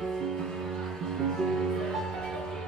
Thank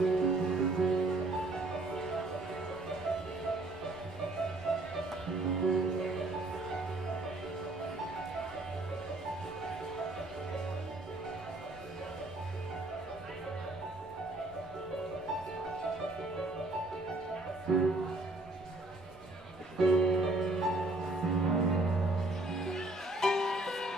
you.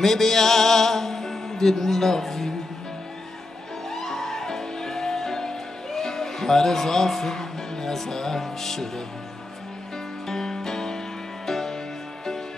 Maybe I didn't love you quite as often as I should have.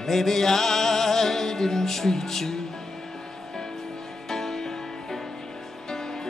Maybe I didn't treat you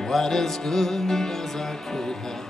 quite as good as I could have.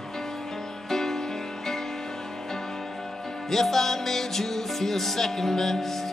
If I made you feel second best.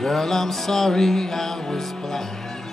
Girl, I'm sorry I was blind.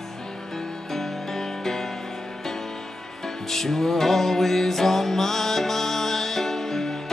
But you were always on my mind.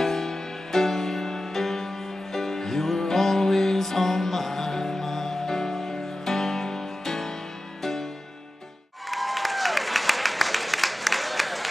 You were always on my mind.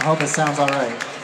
I hope it sounds all right.